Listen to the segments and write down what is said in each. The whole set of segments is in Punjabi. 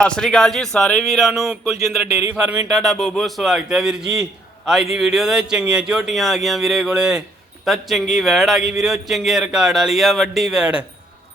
ਸਤਿ ਸ੍ਰੀ ਅਕਾਲ ਜੀ ਸਾਰੇ ਵੀਰਾਂ ਨੂੰ ਕੁਲਜਿੰਦਰ ਡੇਰੀ ਫਾਰਮਿੰਗ ਤੁਹਾਡਾ ਬਹੁਤ ਬਹੁਤ ਸਵਾਗਤ ਹੈ ਵੀਰ ਜੀ। ਅੱਜ ਦੀ ਵੀਡੀਓ ਦੇ ਚੰਗੀਆਂ ਝੋਟੀਆਂ ਆ ਗਈਆਂ ਵੀਰੇ ਕੋਲੇ। ਤਾਂ ਚੰਗੀ ਵੈੜ ਆ ਗਈ ਵੀਰੇ ਚੰਗੇ ਰਿਕਾਰਡ ਵਾਲੀ ਆ ਵੱਡੀ ਵੈੜ।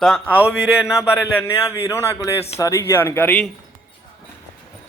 ਤਾਂ ਆਓ ਵੀਰੇ ਇਹਨਾਂ ਬਾਰੇ ਲੈਣੇ ਆ ਵੀਰ ਹੋਣਾ ਕੋਲੇ ਸਾਰੀ ਜਾਣਕਾਰੀ।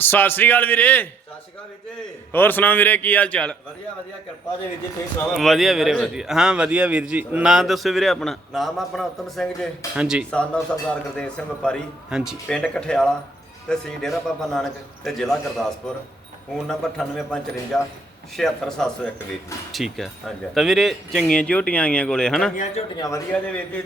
ਸਤਿ ਸ੍ਰੀ ਅਕਾਲ ਵੀਰੇ। ਸਤਿ ਸ਼੍ਰੀ ਅਕਾਲ ਵੀਰ ਜੀ। ਹੋਰ ਸੁਣਾਓ ਵੀਰੇ ਕੀ ਹਾਲ ਚਾਲ? ਵਧੀਆ ਵਧੀਆ ਕਿਰਪਾ ਜੀ ਵੀਰ ਜੀ ਤੁਸੀਂ ਸੁਣਾਓ? ਵਧੀਆ ਵੀਰੇ ਵਧੀਆ। ਹਾਂ ਵਧੀਆ ਵੀਰ ਜੀ। ਨਾਂ ਦੱਸੋ ਵੀਰੇ ਆਪਣਾ। ਨਾਮ ਆਪਣਾ ਉਤਮ ਸਿੰਘ ਜੀ। ਹਾਂਜੀ। ਸਾਨਾ ਸਰਦਾਰ ਗੁਰਦੇਵ ਸਿੰਘ ਵਪਾਰੀ। ਹਾਂਜੀ। ਪਿੰਡ ਕਠਿਆਲਾ। ਤਹਿਸੀਲ ਡੇਰਾ ਬਾਬਾ ਨਾਨਕ ਤੇ ਜ਼ਿਲ੍ਹਾ ਗੁਰਦਾਸਪੁਰ ਫੋਨ ਨੰਬਰ 98554 76701 ਵੀਰ ਜੀ। ਠੀਕ ਹੈ। ਹਾਂਜੀ। ਤਾਂ ਵੀਰੇ ਚੰਗੀਆਂ ਝੋਟੀਆਂ ਆ ਗਈਆਂ ਕੋਲੇ ਹਨਾ? ਚੰਗੀਆਂ ਝੋਟੀਆਂ ਵਧੀਆ ਜੇ ਜੀ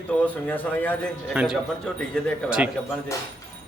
ਦੋ ਸੁਈਆਂ ਸਵਾਈਆਂ ਜੇ ਇੱਕ ਹਾਂਜੀ। ਝੋਟੀ ਜੇ ਤੇ ਇੱਕ ਵੈਰ ਠੀਕ। ਜੇ।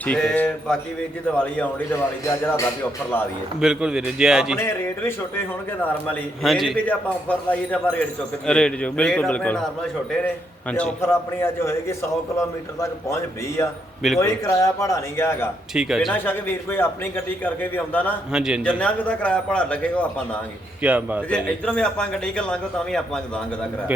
ਠੀਕ ਹੈ ਤੇ ਬਾਕੀ ਵੀਰ ਜੀ ਦੀਵਾਲੀ ਆਉਣੀ ਦੀਵਾਲੀ ਦੇ ਅੱਜ ਰਾਤ ਦਾ ਵੀ ਆਫਰ ਲਾ ਦਈਏ। ਬਿਲਕੁਲ ਵੀਰੇ ਜੈ ਜੀ। ਆਪਣੇ ਰੇਟ ਵੀ ਛੋਟੇ ਹੋਣਗੇ ਨਾਰਮਲੀ ਹਾਂਜੀ। ਵੀ ਜੇ ਆਪਾਂ ਆਫਰ ਲਾਈਏ ਤਾਂ ਆਪਾਂ ਰੇਟ ਚੁੱਕ ਦਈਏ। ਰੇਟ ਜੋ, ਬਿਲਕੁਲ, ਬਿਲਕੁਲ। ਨਾਰਮਲ ਛੋਟੇ ਨੇ। ਤੇ ਹਾਂਜੀ। ਆਫਰ ਆਪਣੀ ਅੱਜ ਹੋਏਗੀ 100 ਕਿਲੋਮੀਟਰ ਤੱਕ ਪਹੁੰਚ ਵੀ ਆ। ਬਿਲਕੁਲ। ਕੋਈ ਕਿਰਾਇਆ ਭਾੜਾ ਨਹੀਂ ਗਿਆ ਹੈਗਾ। ਠੀਕ ਹੈ ਜੀ। ਬਿਨਾਂ ਸ਼ੱਕ ਵੀਰ ਕੋਈ ਆਪਣੀ ਗੱਡੀ ਕਰਕੇ ਵੀ ਆਉਂਦਾ ਨਾ ਹਾਂਜੀ ਹਾਂਜੀ। ਜਿੰਨਾ ਕੁ ਦਾ ਕਿਰਾਇਆ ਭਾੜਾ ਲੱਗੇਗਾ ਉਹ ਆਪਾਂ ਦਾਂਗੇ ਕੀ ਬਾਤ ਤੇ ਹੈ ਜੇ। ਇਧਰੋਂ ਵੀ ਆਪਾਂ ਗੱਡੀ ਘੱਲਾਂਗੇ ਤਾਂ ਵੀ ਆਪਾਂ ਦਾਂਗੇ ਦਾ ਕਿਰਾਇਆ। 100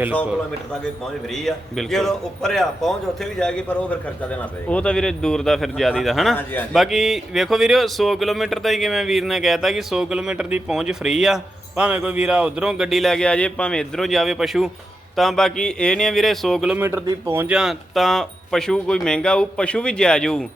ਬਿਲਕੁਲ। ਕਿਲੋਮੀਟਰ ਤੱਕ ਪਹੁੰਚ ਫ੍ਰੀ ਆ। ਬਿਲਕੁਲ। ਜਦੋਂ ਉੱਪਰ ਆ ਪਹੁੰਚ ਉੱਥੇ ਵੀ ਜਾਏਗੀ ਪਰ ਉਹ ਫਿਰ ਖਰਚਾ ਦੇਣਾ ਪਏਗਾ। ਉਹ ਤਾਂ ਵੀਰੇ ਦੂਰ ਦਾ ਫਿਰ ਜਿਆਦੀ ਦਾ ਹਨਾ? ਹਾਂਜੀ, ਹਾਂਜੀ। ਬਾਕੀ ਵੇਖੋ ਵੀਰੇ 100 ਕਿਲੋਮੀਟਰ ਤਾਂ ਹੀ ਕਿਵੇਂ ਵੀਰ ਨੇ ਕਹਿਤਾ ਕਿ 100 ਕਿਲੋਮੀਟਰ ਦੀ ਪਹੁੰਚ ਫ੍ਰੀ ਆ। ਭਾਵੇਂ ਕੋਈ ਵੀਰਾ ਉਧਰੋਂ ਗੱਡੀ ਲੈ ਕੇ ਆ ਜੇ ਭਾਵੇਂ ਇਧਰੋਂ ਜਾਵੇ ਪਸ਼ੂ ਤਾਂ ਬਾਕੀ ਇਹ ਨਹੀਂ ਆ ਵੀਰੇ 100 ਕਿਲੋਮੀਟਰ ਦੀ ਪਹੁੰਚ ਆ ਤਾਂ ਪਸ਼ੂ ਕੋਈ ਮਹਿੰਗਾ ਉਹ ਪਸ਼ੂ ਵੀ ਜਾਇਜ਼ ਹੋਊ।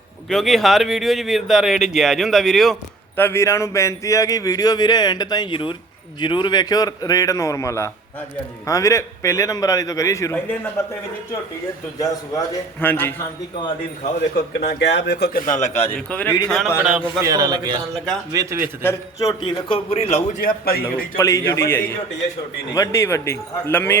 ਕਿਉਂਕਿ ਹਰ ਵੀਡੀਓ 'ਚ ਵੀਰ ਦਾ ਰੇਟ ਜਾਇਜ਼ ਹੁੰਦਾ ਵੀਰਿਓ। ਤਾਂ ਵੀਰਾਂ ਨੂੰ ਬੇਨਤੀ ਆ ਕਿ ਵੀਡੀਓ ਵੀਰੇ ਐਂਡ ਤਾਈਂ ਜ਼ਰੂਰ ਜ਼ਰੂਰ ਵੇਖਿਓ ਰੇਟ ਨੋਰਮਲ ਆ। ਹਾਂਜੀ ਹਾਂਜੀ। ਹਾਂ ਵੀਰੇ ਪਹਿਲੇ ਨੰਬਰ ਵਾਲੀ ਤੋਂ ਕਰੀਏ ਸ਼ੁਰੂ। ਪਹਿਲੇ ਨੰਬਰ ਤੇ ਵੀ ਜੀ ਝੋਟੀ ਜੇ ਦੂਜਾ ਸੁਗਾ ਜੇ ਹਾਂਜੀ। ਥਣ ਦੀ ਕੁਆਲਿਟੀ ਵਿਖਾਓ ਦੇਖੋ ਕਿੰਨਾ ਗੈਪ ਦੇਖੋ ਕਿੰਨਾ ਲੱਗਾ ਜੇ। ਦੇਖੋ ਵੀਰੇ ਖਾਣ ਬੜਾ ਪਿਆਰਾ ਲੱਗ ਲੱਗਿਆ। ਲੱਗਾ ਵਿਥ ਵਿਥ ਤੇ। ਫਿਰ ਝੋਟੀ ਦੇਖੋ ਪੂਰੀ ਲਹੂ ਜੀ ਆ ਪਲੀ ਲਹੂ- ਜੁੜੀ ਪਲੀ ਜੁੜੀ ਹੈ ਵੱਡੀ ਜੀ। ਝੋਟੀ ਹੈ ਛੋਟੀ ਨਹੀਂ। ਵੱਡੀ ਵੱਡੀ ਲੰਮੀ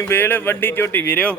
ਬੇਲ ਵੱਡੀ ਝੋਟੀ ਵੀਰਿਓ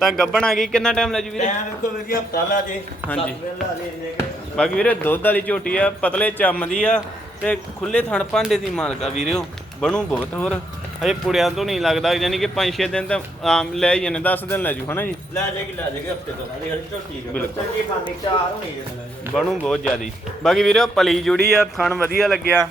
ਤਾਂ ਗੱਬਣ ਆ ਗਈ ਕਿੰਨਾ ਟਾਈਮ ਲੱਜੂ ਵੀਰੇ? ਟਾਈਮ ਦੇਖੋ ਵੀਰ ਜੀ ਹਫਤਾ ਲਾ ਜੇ ਹਾਂਜੀ। ਸੱਤ ਦਿਨ ਲਾ ਲੇ ਜੇ ਬਾਕੀ ਵੀਰੇ ਦੁੱਧ ਵਾਲੀ ਝੋਟੀ ਆ ਪਤਲੇ ਚੰਮ ਦੀ ਆ ਤੇ ਖੁੱਲੇ ਥਣ ਭਾਂਡੇ ਦੀ ਮਾਲਕਾ ਵੀਰਿਓ ਬਣੂ ਬਹੁਤ ਹੋਰ ਹਜੇ ਪੁੜਿਆਂ ਤੋਂ ਨਹੀਂ ਲੱਗਦਾ ਯਾਨੀ ਕਿ 5-6 ਦਿਨ ਤਾਂ ਆਮ ਲੈ ਹੀ ਜਾਣੇ 10 ਦਿਨ ਲੈ ਜੂ ਹਨਾ ਜੀ? ਲੈ ਜਾਏਗੀ ਲੈ ਜਾਏਗੀ ਹਫ਼ਤੇ ਤੋਂ ਬਾਅਦ ਇਹ ਝੋਟੀ ਦੇਖੋ ਬਿਲਕੁਲ। ਚੰਗੀ ਖਾਂਦੀ ਚਾਰ ਹੋਣੀ ਜੇ ਬਣੂ ਬਹੁਤ ਜ਼ਿਆਦੀ। ਬਾਕੀ ਵੀਰਿਓ ਪਲੀ ਜੁੜੀ ਆ ਥਣ ਵਧੀਆ ਲੱਗਿਆ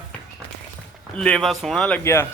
ਲੇਵਾ ਸੋਹਣਾ ਲੱਗਿਆ।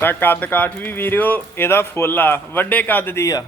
ਤਾਂ ਕੱਦ ਕਾਠ ਵੀ ਵੀਰਿਓ ਇਹਦਾ ਫੁੱਲ ਆ ਵੱਡੇ ਕੱਦ ਦੀ ਆ।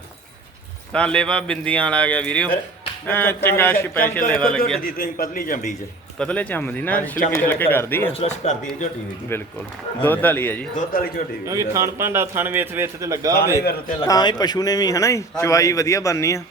ਤਾਂ ਲੇਵਾ ਬਿੰਦੀਆਂ ਵਾਲਾ ਆ ਗਿਆ ਵੀਰਿਓ ਐਂ ਚੰਗਾ ਸਪੈਸ਼ਲ ਲੇਵਾ ਲੱਗਿਆ। ਤੁਸੀਂ ਪਤਲੀ ਜੰਬੀ ਜੇ ਪਤਲੇ ਚੰਮ ਦੀ ਨਾ ਛਿਲਕੇ ਛਿਲਕੇ ਕਰਦੀ ਆ। ਸਲਸ਼ ਕਰਦੀ ਹੈ ਝੋਟੀ ਵੀ ਬਿਲਕੁਲ। ਦੁੱਧ ਵਾਲੀ ਆ ਜੀ। ਦੁੱਧ ਵਾਲੀ ਝੋਟੀ ਵੀ ਕਿਉਂਕਿ ਥਣ ਭਾਂਡਾ ਥਣ ਵੇਥ ਵੇਥ ਤੇ ਲੱਗਾ ਹੋਵੇ ਤੇ ਹੀ। ਪਸ਼ੂ ਨੇ ਵੀ ਹਨਾ ਜੀ? ਚਵਾਈ ਵਧੀਆ ਬਣਨੀ ਆ।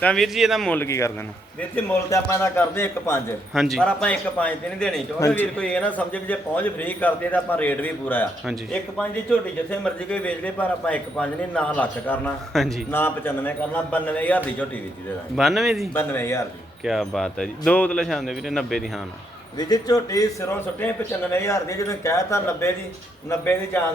ਤਾਂ ਵੀਰ ਜੀ ਇਹਦਾ ਮੁੱਲ ਕੀ ਕਰ ਦੇਣਾ ਵੀਰ ਜੀ ਮੁੱਲ ਤੇ ਆਪਾਂ ਇਹਦਾ ਕਰਦੇ 1.5 ਹਾਂਜੀ। ਪਰ ਆਪਾਂ 1.5 ਤੇ ਨਹੀਂ ਦੇਣੀ। ਚਾਹੁੰਦੇ ਵੀਰ ਕੋਈ ਇਹ ਨਾ ਸਮਝੇ ਵੀ ਜੇ ਪਹੁੰਚ ਫ੍ਰੀ ਕਰਦੇ ਤਾਂ ਆਪਾਂ ਰੇਟ ਵੀ ਪੂਰਾ ਆ। ਹਾਂਜੀ। 1.5 ਦੀ ਝੋਟੀ ਜਿੱਥੇ ਮਰਜ਼ੀ ਕੋਈ ਵੇਚ ਦੇ ਪਰ ਆਪਾਂ 1.5 ਨਹੀਂ ਨਾ ਲੱਖ ਕਰਨਾ। ਹਾਂਜੀ। ਨਾ 95 ਕਰਨਾ 92000 ਦੀ ਝੋਟੀ ਵੇਚੀ ਦੇ ਦਾਂਗੇ। 92 ਦੀ? 92000 ਦੀ। ਕੀ ਬਾਤ ਹੈ ਜੀ। ਦੋ ਉਤਲੇ ਛਾਂਦੇ ਵੀਰੇ 90 ਦੀ ਹਾਂ ਨਾ। ਵੀਰ ਜੀ ਝੋਟੀ ਸਿਰੋਂ ਸੁੱਟੇ 95000 ਦੀ ਜਦੋਂ ਕਹਿਤਾ 90 ਦੀ 90 ਦੀ ਜਾਣ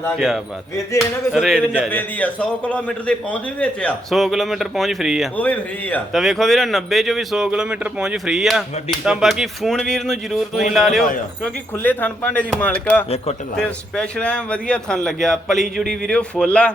ਦਾਂਗੇ ਕਿਆ ਬਾਤ ਵੀਰ ਜੀ ਇਹਨਾਂ ਕੋਈ ਵੀ ਜਾਇਜ਼ 90 ਦੀ ਆ 100 ਕਿਲੋਮੀਟਰ ਦੀ ਪਹੁੰਚ ਵੀ ਵਿੱਚ ਆ। 100 ਕਿਲੋਮੀਟਰ ਪਹੁੰਚ ਫ੍ਰੀ ਆ। ਉਹ ਵੀ ਫ੍ਰੀ ਆ। ਤਾਂ ਵੇਖੋ ਵੀਰੇ 90 ਚੋਂ ਵੀ 100 ਕਿਲੋਮੀਟਰ ਪਹੁੰਚ ਫ੍ਰੀ ਆ। ਵੱਡੀ ਤਾਂ ਬਾਕੀ ਫੋਨ ਵੀਰ ਨੂੰ ਜਰੂਰ ਤੁਸੀਂ ਲਾ ਲਿਓ ਲਾਇਆ। ਕਿਉਂਕਿ ਖੁੱਲੇ ਥਣ ਭਾਂਡੇ ਦੀ ਮਾਲਕਾ ਵੇਖੋ ਢਿੱਲਾ ਤੇ ਸਪੈਸ਼ਲ ਐ ਵਧੀਆ ਥਣ ਲੱਗਿਆ। ਪਲੀ ਜੁੜੀ ਫੁੱਲ ਆ।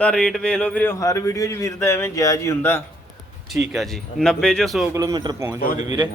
ਤਾਂ ਰੇਟ ਵੇਖ ਲਓ ਵੀਰਿਓ ਹਰ ਵੀਡੀਓ 'ਚ ਵੀਰ ਦਾ ਐਵੇਂ ਜਾਇਜ਼ ਹੀ ਹੁੰਦਾ। ਠੀਕ ਆ ਜੀ। 90 ਚੋਂ 100 ਕਿਲੋਮੀਟਰ ਪਹੁੰਚ ਹੋਗੇ ਵੀਰੇ।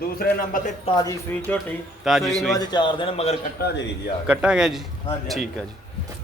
ਦੂਸਰੇ ਨੰਬਰ ਤੇ ਤਾਜੀ ਸੂਈ ਝੋਟੀ। ਤਾਜ਼ੀ ਸੂਈ ਨੂੰ। ਅੱਜ 4 ਦਿਨ ਮਗਰ ਕੱਟਾ ਜੇ ਜੀ ਆ ਕੱਟਾ ਗਿਆ ਜੀ? ਹਾਂਜੀ ਠੀਕ ਆ ਜੀ।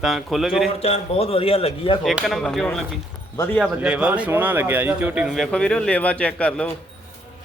ਤਾਂ ਖੋਲੋ ਵੀਰੇ। ਚੋਣ ਚਾਣ ਬਹੁਤ ਵਧੀਆ ਲੱਗੀ ਆ ਇੱਕ ਨੰਬਰ ਤੇ ਆਉਣ ਲੱਗੀ। ਵਧੀਆ ਵਧੀਆ। ਲੇਵਾ ਸੋਹਣਾ ਲੱਗਿਆ ਜੀ ਝੋਟੀ ਨੂੰ। ਵੇਖੋ ਵੀਰੇ ਲੇਵਾ ਚੈੱਕ ਕਰ ਲਓ।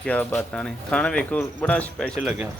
ਕੀ ਬਾਤਾਂ ਨੇ। ਥਣ ਵੇਖੋ ਬੜਾ ਸਪੈਸ਼ਲ ਲੱਗਿਆ।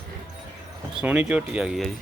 ਸੋਹਣੀ ਝੋਟੀ ਆ ਗਈ ਆ ਜੀ।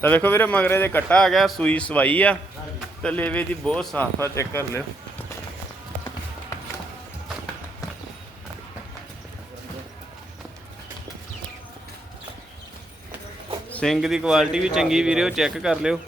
ਤਾਂ ਵੇਖੋ ਵੀਰੇ ਮਗਰੇ ਦੇ ਕੱਟਾ ਆ ਗਿਆ ਸੂਈ ਸਵਾਈ ਆ। ਤੇ ਲੇਵੇ ਦੀ ਬਹੁਤ ਸਾਫ਼ ਚੈੱਕ ਕਰ ਲਿਓ। ਸਿੰਘ ਦੀ ਕੁਆਲਿਟੀ ਵੀ ਚੰਗੀ ਵੀਰੇ ਉਹ ਚੈੱਕ ਕਰ ਲਿਓ।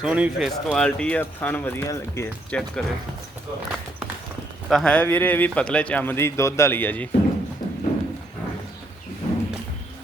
ਸੋਹਣੀ ਫੇਸ ਕੁਆਲਿਟੀ ਆ ਥਣ ਵਧੀਆ ਲੱਗੇ ਚੈੱਕ ਕਰਿਓ। ਤਾਂ ਹੈ ਵੀਰੇ ਇਹ ਵੀ ਪਤਲੇ ਚੰਮ ਦੀ ਦੁੱਧ ਵਾਲੀ ਆ ਜੀ।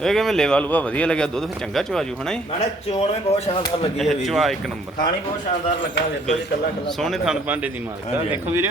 ਇਹ ਕਿਵੇਂ ਲੇਵਾ ਲੂਆ ਵਧੀਆ ਲੱਗਿਆ ਦੁੱਧ ਫਿਰ ਚੰਗਾ ਚਵਾ ਜੂ ਹਨਾ ਜੀ? ਨਾਲੇ ਚੋਣ ਵੀ ਬਹੁਤ ਸ਼ਾਨਦਾਰ ਲੱਗੀ ਹੈ ਵੀਰ। ਚਵਾ ਇੱਕ ਨੰਬਰ। ਖਾਣੀ ਬਹੁਤ ਸ਼ਾਨਦਾਰ ਲੱਗਾ ਵੇਖੋ ਜੀ ਕੱਲਾ ਕੱਲਾ ਸੋਹਣੇ ਥਣ ਭਾਂਡੇ ਦੀ ਮਾਲਕ ਆ। ਦੇਖੋ ਵੀਰੇ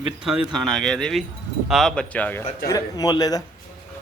ਵਿਥਾਂ ਦੀ ਥਣ ਆ ਗਿਆ ਇਹਦੇ ਵੀ। ਆ ਬੱਚਾ ਆ ਗਿਆ। ਵੀਰੇ। ਮੁੱਲ ਇਹਦਾ।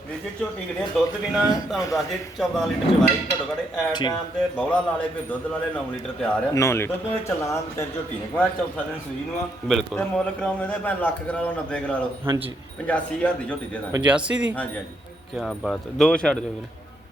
ਵੀਰ ਜੀ ਝੋਟੀ ਕਿਹੜੇ ਦੁੱਧ ਵੀ ਨਾ ਤੁਹਾਨੂੰ ਦੱਸ ਦੇ 14 ਲੀਟਰ ਚਵਾਈ ਘੱਟੋ ਘੱਟ ਐ ਠੀਕ। ਟਾਈਮ ਤੇ ਬੌਲਾ ਲਾ ਲੇ ਕੋਈ ਦੁੱਧ ਲਾ ਲੇ 9 ਲੀਟਰ ਤਿਆਰ ਆ। ਨੌ ਲੀਟਰ। ਦੁੱਧ ਵਿੱਚ ਚਲਾਨ ਤੇ ਝੋਟੀ ਨੇ ਕੋਈ ਚੌਥਾ ਦਿਨ ਸੂਈ ਨੂੰ ਆ। ਬਿਲਕੁਲ। ਤੇ ਮੁੱਲ ਕਰਾਉਂਦੇ ਤੇ ਭਾਵੇਂ ਲੱਖ ਕਰਾ ਲਓ 90 ਕਰਾ ਲਓ। ਹਾਂਜੀ। 85000 ਦੀ ਝੋਟੀ ਦੇ ਦਾਂਗੇ। 85 ਦੀ? ਹਾਂਜੀ ਹਾਂਜੀ। ਕੀ ਬਾਤ ਹੈ। ਦੋ ਛੱਡ ਦਿਓ ਵੀਰੇ।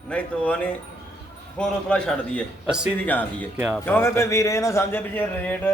ਨਹੀਂ ਤੋ ਨਹੀਂ ਹੋਰ ਉਤਲਾ ਛੱਡ ਦਈਏ। 80 ਦੀ ਜਾਂਦੀ ਹੈ ਕਿਆ ਬਾਤ ਕਿਉਂਕਿ ਕੋਈ ਵੀਰ ਇਹ ਨਾ ਸਮਝੇ ਵੀ ਜੇ ਰੇਟ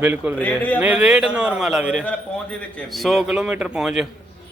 ਬਿਲਕੁਲ ਵੀਰੇ। ਨਹੀਂ, ਰੇਟ normal ਆ ਵੀਰੇ। ਪਹੁੰਚ ਦੇ ਵਿੱਚ ਹੈ ਵੀਰੇ। 100 ਕਿਲੋਮੀਟਰ ਪਹੁੰਚ।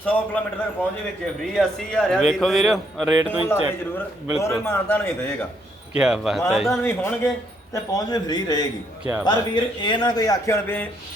100 ਕਿਲੋਮੀਟਰ ਤੱਕ ਪਹੁੰਚੇ ਵਿੱਚ ਫ੍ਰੀ 80000 ਆ ਵੇਖੋ ਵੀਰੋ, ਰੇਟ ਤੁਸੀਂ ਜ਼ਰੂਰ ਬਿਲਕੁਲ। ਮਾਨਤਾ ਨਹੀਂ ਹੋਏਗਾ। ਕੀ ਬਾਤ ਹੈ ਜੀ। ਮਾਨਤਾ ਵੀ ਹੋਣਗੇ। ਤੇ ਪਹੁੰਚ ਵੀ ਫ੍ਰੀ ਰਹੇਗੀ। ਕਿਆ ਪਰ ਵੀਰ ਇਹ ਨਾ ਕੋਈ ਆਖੇ ਹੁਣ ਵੀ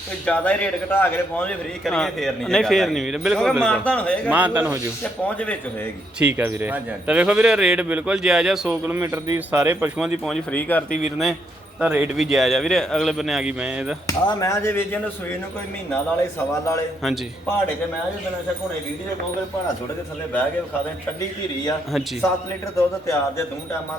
ਕੋਈ ਜ਼ਿਆਦਾ ਹੀ ਰੇਟ ਘਟਾ ਕੇ ਪਹੁੰਚ ਵੀ ਫ੍ਰੀ ਕਰੀਏ ਫੇਰ ਨਹੀਂ ਨਹੀਂ, ਫੇਰ ਨਹੀਂ ਵੀਰੇ, ਬਿਲਕੁਲ, ਬਿਲਕੁਲ। ਮਾਨਤਾ ਹੋਏਗਾ ਮਾਨਤਾਨ ਹੋ ਜੂ। ਤੇ ਪਹੁੰਚ ਵਿੱਚ ਹੋਏਗੀ। ਠੀਕ ਆ ਵੀਰੇ। ਤਾਂ ਵੇਖੋ ਵੀਰੇ ਰੇਟ ਬਿਲਕੁਲ ਜਾਇਜ਼ ਆ 100 ਕਿਲੋਮੀਟਰ ਦੀ ਸਾਰੇ ਪਸ਼ੂਆਂ ਦੀ ਪਹੁੰਚ ਫ੍ਰੀ ਕਰਤੀ ਵੀਰ ਨੇ ਤਾਂ ਰੇਟ ਵੀ ਜਾਇਜ਼ ਆ ਵੀਰੇ। ਅਗਲੇ ਬੰਨੇ ਆ ਗਈ ਮੈਂ ਇਹਦਾ। ਆ ਮੈਂ ਜੇ ਵੀਰ ਜੀ ਨੂੰ ਸੂਈ ਨੂੰ ਕੋਈ ਮਹੀਨਾ ਲਾਲੇ ਸਵਾ ਲਾਲੇ ਹਾਂਜੀ। ਪਹਾੜੇ ਤੇ ਮੈਂ ਜੇ ਬਿਨਾਂ ਸ਼ੱਕ ਹੁਣੇ ਵੀਡੀਓ ਦੇ ਕਹੋਗੇ ਪਹਾੜਾ ਛੋੜ ਕੇ ਥੱਲੇ ਬਹਿ ਕੇ ਵਿਖਾ ਦੇ ਠੰਡੀ ਧੀਰੀ ਆ। ਹਾਂਜੀ। 7 ਲੀਟਰ ਦੁੱਧ ਤਿਆਰ ਜੇ ਦੋ ਟਾਈਮਾਂ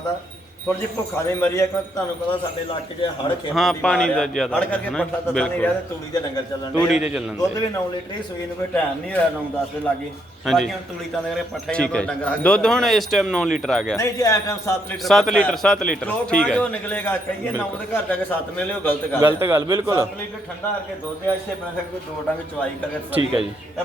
ਦਾ ਥੋੜੀ ਜਿਹੀ ਭੁੱਖਾ ਦੇ ਮਰੀ ਆ ਕਿਉਂਕਿ ਤੁਹਾਨੂੰ ਪਤਾ ਸਾਡੇ ਇਲਾਕੇ 'ਚ ਹੜ ਖੇਤ ਹਾਂ, ਦੀ ਪਾਣੀ। ਦਾ ਜ਼ਿਆਦਾ ਹੜ ਕਰਕੇ ਹਨਾ? ਪੱਠਾ ਤਾਂ ਨਹੀਂ ਬਿਲਕੁਲ। ਰਿਹਾ ਤੇ ਤੂੜੀ ਦੇ ਡੰਗਰ ਚੱਲਣ ਡਏ ਤੂੜੀ। ਤੇ ਚੱਲਣ ਦੁੱਧ ਵੀ 9 ਲੀਟਰ ਹੀ ਸੂਈ ਨੂੰ ਕੋਈ ਟਾਈਮ ਨਹੀਂ ਹੋਇਆ 9 10 ਦੇ ਲਾਗੇ ਬਾਕੀ ਹੁਣ ਤੂੜੀ ਤਾਂ ਦੇ ਪੱਠੇ ਠੀਕ ਹੈ ਦੁੱਧ ਹੁਣ ਇਸ ਟਾਈਮ 9 ਲੀਟਰ ਆ ਗਿਆ। ਨਹੀਂ ਜੀ ਇਸ ਟਾਈਮ 7 ਲੀਟਰ 7 ਲੀਟਰ 7 ਲੀਟਰ ਠੀਕ ਹੈ। ਉਹ ਨਿਕਲੇਗਾ ਕਹੀਏ 9 ਦੇ ਘਰ ਜਾ ਕੇ 7 ਮਿਲੇ ਉਹ ਗਲਤ ਗੱਲ ਗਲਤ ਗੱਲ ਬਿਲਕੁਲ। 7 ਲੀਟਰ ਠੰਡਾ ਕਰਕੇ ਦੁੱਧ ਆ ਇਸੇ ਬਣਾ ਕੇ ਦੋ ਡੰਗ ਚਵਾਈ ਕਰਕੇ ਠੀਕ ਹੈ ਜੀ। ਤੇ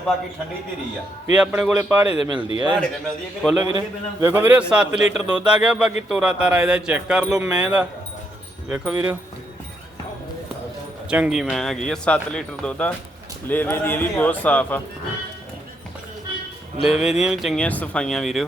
ਬਾਕੀ ਠੰਡੀ ਧੀਰੀ ਆ। ਵੀ ਆਪਣੇ ਕੋਲੇ ਪਹਾੜੇ ਤੇ ਮਿਲਦੀ ਹੈ। ਪਹਾੜੇ ਤੇ ਮਿਲਦੀ ਹੈ ਕਿ ਖੋਲੋ ਵੀਰੇ। ਵੇਖੋ ਵੀਰੇ 7 ਲੀਟਰ ਦੁੱਧ ਆ ਗਿਆ ਬਾਕੀ ਤੋਰਾ ਤਾਰਾ ਇਹਦਾ ਚੈੱਕ ਕਰ ਲਓ ਮੈਂ ਦਾ ਵੇਖੋ ਵੀਰੇ। ਚੰਗੀ ਮੈਂ ਹੈਗੀ ਹੈ 7 ਲੀਟਰ ਦੁੱਧ ਆ। ਲੇਵੇ ਦੀ ਇਹ ਵੀ ਬਹੁਤ ਸਾਫ਼ ਆ। ਲੇਵੇ ਦੀਆਂ ਵੀ ਚੰਗੀਆਂ ਸਫਾਈਆਂ ਵੀਰੇ।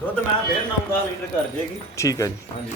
ਦੁੱਧ ਮੈਂ ਫੇਰ 9-10 ਲੀਟਰ ਕਰ ਜੇਗੀ। ਠੀਕ ਹੈ ਜੀ। ਹਾਂਜੀ।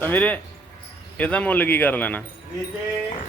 ਤਾਂ ਵੀਰੇ ਇਹਦਾ ਮੁੱਲ ਕੀ ਕਰ ਲੈਣਾ? ਜੀ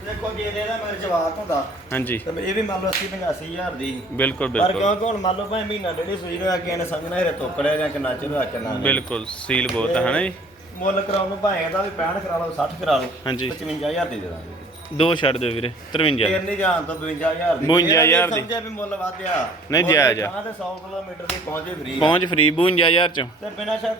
ਦੇਖੋ ਜੇ ਇਹਦਾ ਮੇਰੇ ਜਵਾਬ ਹੁੰਦਾ ਹਾਂਜੀ। ਤੇ ਇਹ ਵੀ ਮੰਨ ਲਓ 80 85000 ਦੀ। ਬਿਲਕੁਲ ਪਰ ਬਿਲਕੁਲ। ਕਿਉਂਕਿ ਹੁਣ ਮੰਨ ਲਓ ਭਾਵੇਂ ਮਹੀਨਾ ਡੇਢ ਸੂਈ ਨੂੰ ਅੱਗੇ ਨੇ ਸਮਝਣਾ ਇਹ ਤੋਕੜਿਆ ਜਾਂ ਕਿੰਨਾ ਚਿਰ ਹੋਇਆ ਕਿੰਨਾ ਨਹੀਂ। ਬਿਲਕੁਲ ਸੀਲ ਬਹੁਤ ਹੈ ਹਨਾ ਜੀ? ਮੁੱਲ ਕਰਾਉਣ ਨੂੰ ਭਾਵੇਂ ਇਹਦਾ ਵੀ 65 ਕਰਾ ਲਓ 60 ਕਰਾ ਲਓ ਹਾਂਜੀ। 55000 ਦੀ ਦੇ ਦਾਂਗੇ। ਦੋ ਛੱਡ ਦਿਓ ਵੀਰੇ 53 ਫੇਰ ਨਹੀਂ ਜਾਣ ਤੋਂ 52000 ਦੀ। 52,000 ਦੀ। ਸਮਝਿਆ ਵੀ ਮੁੱਲ ਵਧਿਆ। ਨਹੀਂ, ਜਾਇਜ਼ ਆ। ਆ ਤੇ 100 ਕਿਲੋਮੀਟਰ ਦੀ ਪਹੁੰਚੇ ਫ੍ਰੀ ਪਹੁੰਚ ਫ੍ਰੀ 52000 ਚ। ਤੇ ਬਿਨਾਂ ਸ਼ੱਕ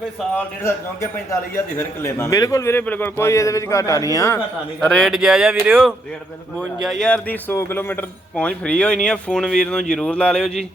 ਕੋਈ ਸਾਲ ਡੇਢ ਸਾਲ ਚੌਂਕੇ 45000 ਦੀ ਫਿਰ ਕਿੱਲੇ ਬਣ ਬਿਲਕੁਲ ਵੀਰੇ ਬਿਲਕੁਲ ਕੋਈ ਇਹਦੇ ਵਿੱਚ ਘਾਟਾ ਨਹੀਂ ਆ। ਰੇਟ ਜਾਇਜ਼ ਆ ਵੀਰਿਓ। ਰੇਟ ਬਿਲਕੁਲ 52000 ਦੀ 100 ਕਿਲੋਮੀਟਰ ਪਹੁੰਚ ਫ੍ਰੀ ਹੋਈ ਨਹੀਂ ਆ। ਫੋਨ ਵੀਰ ਨੂੰ ਜਰੂਰ ਲਾ ਲਿਓ ਜੀ।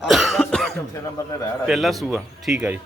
ਆਪਣਾ ਸਵਾ ਚੌਥੇ ਨੰਬਰ ਤੇ ਬੈਠ ਆ। ਪਹਿਲਾ ਸੂਆ ਠੀਕ ਆ ਜੀ।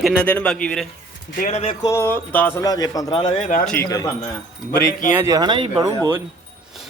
ਕਿੰਨੇ ਦਿਨ ਬਾਕੀ ਵੀਰੇ? ਦਿਨ ਵੇਖੋ 10 ਲਾਜੇ 15 ਲਾਜੇ ਬੈਠ ਠੀਕ ਹੈ ਜੀ। ਬਰੀਕੀਆਂ ਜੇ ਹਨਾ ਜੀ ਬੜੂ ਬੋਝ।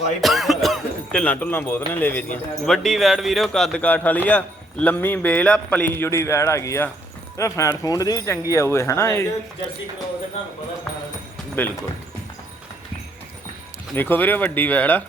ਵਾਈ ਢਿੱਲਾਂ ਢੁੱਲਾਂ ਬਹੁਤ ਨੇ ਲੇਵੇ ਦੀਆਂ। ਵੱਡੀ ਵੈੜ ਵੀਰੋ ਕੱਦ ਕਾਠ ਵਾਲੀ ਆ ਲੰਮੀ ਬੇਲ ਆ ਪਲੀ ਜੁੜੀ ਵੈੜ ਆ ਗਈ ਆ। ਤੇ ਫੈਂਟ ਫੂੰਡ ਦੀ ਵੀ ਚੰਗੀ ਆਊ ਇਹ ਹਨਾ ਇਹ? ਜਰਸੀ ਤੁਹਾਨੂੰ ਪਤਾ ਬਿਲਕੁਲ। ਦੇਖੋ ਵੀਰੇ ਵੱਡੀ ਵੈੜ ਆ।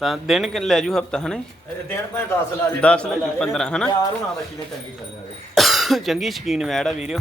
ਤਾਂ ਦਿਨ ਕਿ ਲੈ ਜੂ ਹਫਤਾ ਹਨਾ ਇਹ ਦਿਨ ਭਾਵੇਂ 10 ਲਾਜੇ 10 ਲਾਜੇ, 15 ਹਨਾ? ਯਾਰ ਹੁਣਾ ਬੱਚੀ ਨੇ ਚੰਗੀ ਚੰਗੀ ਸ਼ਕੀਨ ਵੈੜ ਆ ਵੀਰਿਓ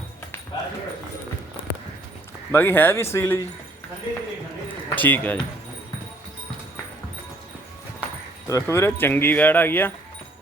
ਬਾਕੀ ਹੈ ਵੀ ਸੀਲ ਜੀ। ਠੀਕ ਹੈ ਜੀ। ਵੇਖੋ ਵੀਰੇ ਚੰਗੀ ਵੈੜ ਆ ਗਈ ਆ।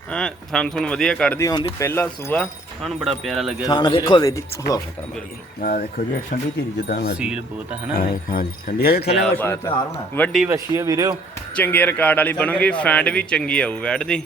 ਹਾਂ ਸਾਨੂੰ ਤੁਹਾਨੂੰ ਵਧੀਆ ਕੱਢਦੀ ਆਉਂਦੀ ਪਹਿਲਾ ਸੂਆ। ਸਾਨੂੰ ਬੜਾ ਪਿਆਰਾ ਲੱਗਿਆ ਖਾਣ ਵੇਖੋ ਵੇ ਜੀ ਹੋ ਸਕਦਾ ਆ ਦੇਖੋ ਜੀ ਠੰਡੀ ਧੀਰੀ ਜਿੱਦਾਂ ਮਰਜ਼ੀ। ਸੀਲ ਬਹੁਤ ਆ ਹਨਾ? ਹਾਂ ਜੀ ਠੰਡੀ ਹੈ ਥੱਲੇ ਕਿਆ ਮਸ਼ੀਨ ਬਾਤ ਤਿਆਰ ਹੋਣਾ। ਵੱਡੀ ਵਸ਼ੀ ਆ ਵੀਰਿਓ। ਚੰਗੇ ਰਿਕਾਰਡ ਵਾਲੀ ਬਣੂਗੀ ਫੈਂਟ ਵੀ ਚੰਗੀ ਆਊ ਵੈੜ ਦੀ।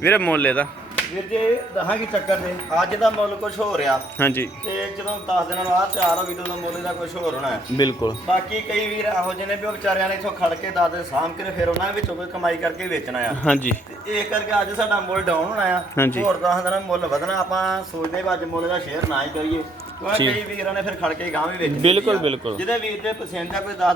ਵੀਰੇ ਮੁੱਲ ਦਾ ਵੀਰ ਜੀ ਦਹਾਂ ਕੀ ਚੱਕਰ ਨੇ ਅੱਜ ਦਾ ਮੁੱਲ ਕੁਝ ਹੋ ਰਿਹਾ। ਹਾਂਜੀ। ਤੇ ਜਦੋਂ 10 ਦਿਨਾਂ ਬਾਅਦ ਤਿਆਰ ਹੋ ਗਈ ਤਾਂ ਉਦੋਂ ਮੁੱਲ ਦਾ ਕੁਝ ਹੋਰ ਹੋਣਾ ਹੈ। ਬਿਲਕੁਲ। ਬਾਕੀ ਕਈ ਵੀਰ ਇਹੋ ਜਿਹੇ ਨੇ ਵੀ ਉਹ ਵਿਚਾਰਿਆਂ ਨੇ ਇਥੋਂ ਖੜ ਕੇ ਦਾਦੇ ਸਾਂਭ ਕੇ ਫਿਰ ਉਹਨਾਂ ਵਿੱਚੋਂ ਕੋਈ ਕਮਾਈ ਕਰਕੇ ਵੇਚਣਾ ਆ। ਹਾਂਜੀ। ਤੇ ਇਹ ਕਰਕੇ ਅੱਜ ਸਾਡਾ ਮੁੱਲ ਡਾਊਨ ਹੋਣਾ ਆ। ਹੋਰ 10 ਦਿਨਾਂ ਮੁੱਲ ਵਧਣਾ ਆਪਾਂ ਸੋਚਦੇ ਵੀ ਅੱਜ ਮੁੱਲ ਦਾ ਸ਼ੇਅਰ ਨਾ ਹੀ ਕਰੀਏ। ਕਿਉਂਕਿ ਕਈ ਵੀਰਾਂ ਨੇ ਫਿਰ ਖੜ ਕੇ ਗਾਂ ਵੀ ਵੇਚਣੀ ਬਿਲਕੁਲ। ਬਿਲਕੁਲ। ਜਿਹਦੇ ਵੀਰ ਦੇ ਪਸੰਦ ਆ ਕੋਈ 10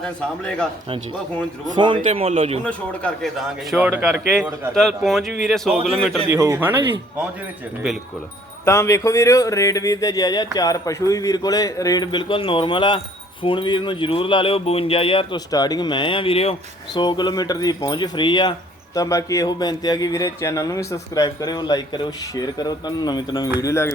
ਦਿਨ ਸਾਂਭ ਲੇਗਾ ਹਾਂਜੀ। ਉਹ ਫੋਨ ਜ਼ਰੂਰ ਫੋਨ ਲਾਵੇ। ਤੇ ਮੁੱਲ ਹੋ ਜੂ ਉਹਨੂੰ ਛੋੜ ਕਰਕੇ ਦਾਂਗੇ ਜੀ ਆਪਾਂ। ਕਰਕੇ ਤਾਂ ਦਾਂਗੇ। ਪਹੁੰਚ ਵੀ ਵੀਰੇ 100 ਪਹੁੰਚ ਕਿਲੋਮੀਟਰ ਵਿੱਚ ਦੀ ਹੋਊ ਹਨਾ ਜੀ ਪਹੁੰਚ ਵਿੱਚ ਹੈ। ਬਿਲਕੁਲ ਤਾਂ ਵੇਖੋ ਵੀਰੋ ਰੇਟ ਵੀਰ ਦੇ ਜਾਇਜ਼ ਆ ਚਾਰ ਪਸ਼ੂ ਵੀ ਵੀਰ ਕੋਲੇ ਰੇਟ ਬਿਲਕੁਲ ਨੋਰਮਲ ਆ ਫੋਨ ਵੀਰ ਨੂੰ ਜਰੂਰ ਲਾ ਲਿਓ 52000 ਤੋਂ ਸਟਾਰਟਿੰਗ ਮੈਂ ਆ ਵੀਰਿਓ 100 ਕਿਲੋਮੀਟਰ ਦੀ ਪਹੁੰਚ ਫ੍ਰੀ ਆ ਤਾਂ ਬਾਕੀ ਇਹੋ ਬੇਨਤੀ ਆ ਕਿ ਵੀਰੇ ਚੈਨਲ ਨੂੰ ਵੀ ਸਬਸਕ੍ਰਾਈਬ ਕਰਿਓ ਲਾਈਕ ਕਰਿਓ ਸ਼ੇਅਰ ਕਰੋ ਤੁਹਾਨੂੰ ਨਵੀਂ ਤੋਂ ਨਵੀਂ ਵੀਡੀਓ ਲੈ ਕੇ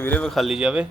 ਵੀਰੇ ਵਿਖਾਲੀ ਜਾਵੇ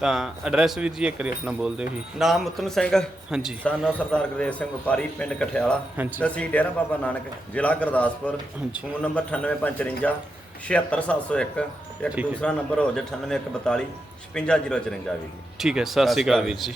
ਤਾਂ ਐਡਰੈਸ ਵੀਰ ਜੀ ਇੱਕ ਵਾਰੀ ਆਪਣਾ ਬੋਲ ਦਿਓ ਜੀ ਨਾਮ ਮੁਤਨ ਸਿੰਘ। ਹਾਂਜੀ। ਸਾਨੋ ਸਰਦਾਰ ਗੁਰਦੇਵ ਸਿੰਘ ਵਪਾਰੀ ਪਿੰਡ ਕਠਿਆਲਾ। ਹਾਂਜੀ। ਤਹਿਸੀਲ ਡੇਰਾ ਬਾਬਾ ਨਾਨਕ ਜ਼ਿਲ੍ਹਾ ਗੁਰਦਾਸਪੁਰ। ਹਾਂਜੀ। ਫੋਨ ਨੰਬਰ 98554 76701 ਇੱਕ। ਦੂਸਰਾ ਨੰਬਰ ਹੋ ਜਾ 98142 55054 ਵੀ। ਠੀਕ ਹੈ ਸਤਿ ਸ਼੍ਰੀ ਅਕਾਲ ਵੀਰ ਜੀ।